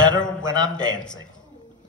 better when I'm dancing.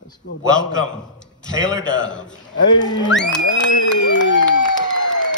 Let's go. Welcome, Taylor Dove. Hey, hey.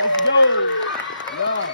Let's go. Yeah.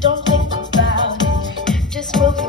Don't think about it, just move your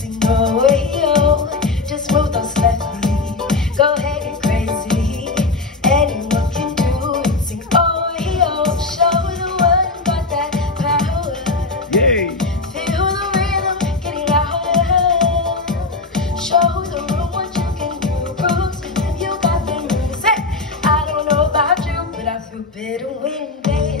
bitter wind, baby.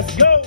Let's go.